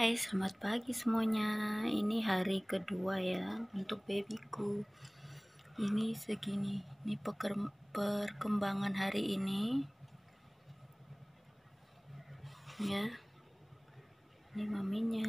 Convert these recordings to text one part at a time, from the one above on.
Hai, selamat pagi semuanya. Ini hari kedua ya untuk babyku. Ini segini. Ini perkembangan hari ini. Ya. Ini maminya.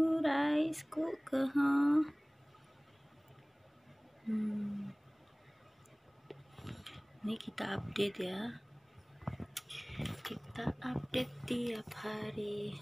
Raisku ke Hmm. Ini kita update ya. Kita update tiap hari.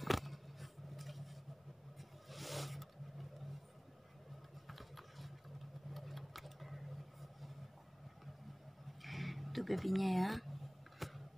Itu babynya ya.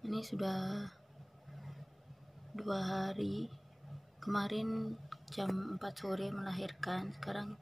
Ini sudah dua hari. Kemarin jam 4 sore melahirkan sekarang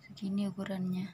segini ukurannya.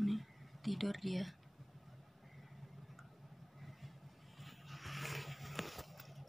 Ini tidur dia.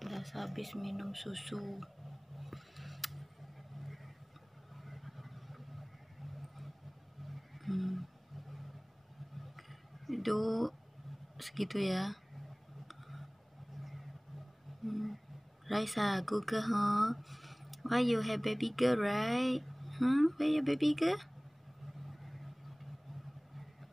Udah habis minum susu hmm. itu segitu ya. Hmm. Raisa Google huh? Why you have baby girl right? Hmm? Where your baby girl?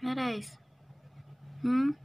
Hey, Rais. Hmm?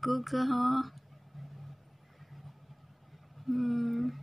Google huh? Hmm.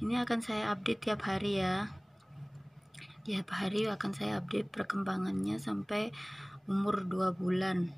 Ini akan saya update tiap hari ya tiap hari akan saya update perkembangannya sampai umur 2 bulan.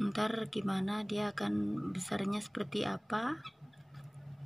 Ntar gimana dia akan besarnya seperti apa?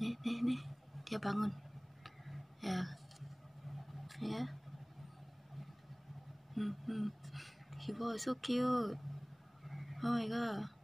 Nih nih nih dia bangun. Ya. Ya. Hmm, hmm. he was so cute. Oh my god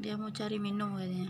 dia mau cari minum kayaknya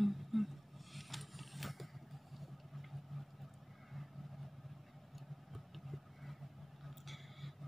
hmm, hmm.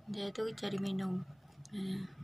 dia itu cari minum nah.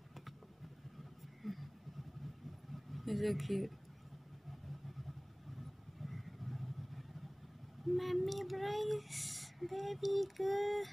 It's so cute. Mommy Bryce, baby girl.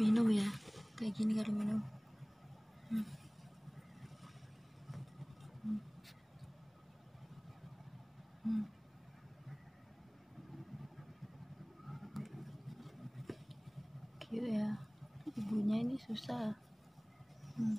Minum ya, kayak gini kalau minum. Hmm. Hmm. Hmm. Cute ya, ibunya ini susah. Hmm.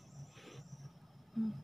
Hmm.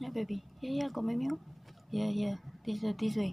Yeah, baby. Yeah, yeah, go meow. Yeah, yeah. This, uh, this way.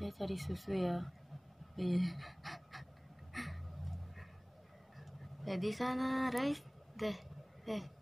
Dia cari susu ya. Iya. Di sana, Rais. Deh, deh.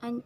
An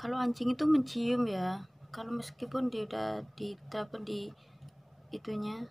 kalau anjing itu mencium ya kalau meskipun dia udah diterapkan di itunya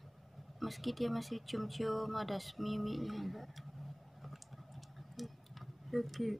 meski dia masih cium-cium ada miminya enggak oke okay.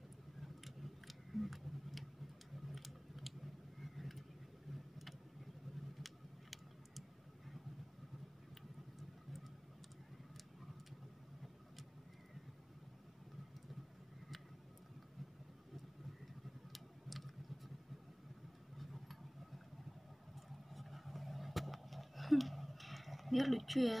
Dia lucu ya.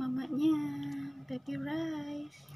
Mamanya baby rice